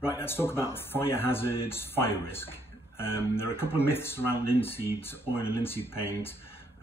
Right, let's talk about fire hazards, fire risk. Um, there are a couple of myths around linseed oil and linseed paint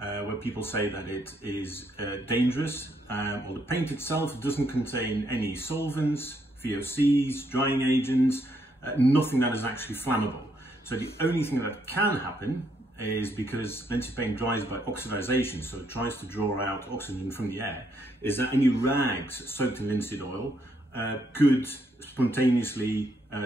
uh, where people say that it is uh, dangerous um, or the paint itself doesn't contain any solvents, VOCs, drying agents, uh, nothing that is actually flammable. So the only thing that can happen is because linseed paint dries by oxidization, so it tries to draw out oxygen from the air, is that any rags soaked in linseed oil uh, could spontaneously uh,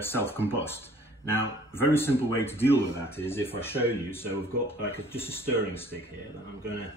self-combust. Now, a very simple way to deal with that is if I show you, so we've got like a, just a stirring stick here that I'm going to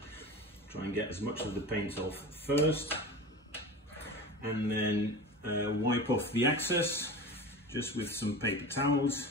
try and get as much of the paint off first and then uh, wipe off the excess just with some paper towels.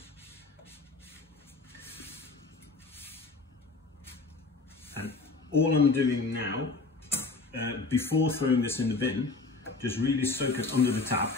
And all I'm doing now, uh, before throwing this in the bin, just really soak it under the tap.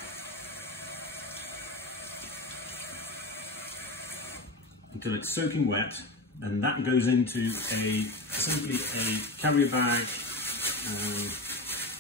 Until it's soaking wet and that goes into a simply a carrier bag um,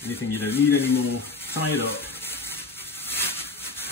anything you don't need anymore tie it up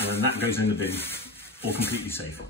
and then that goes in the bin all completely safe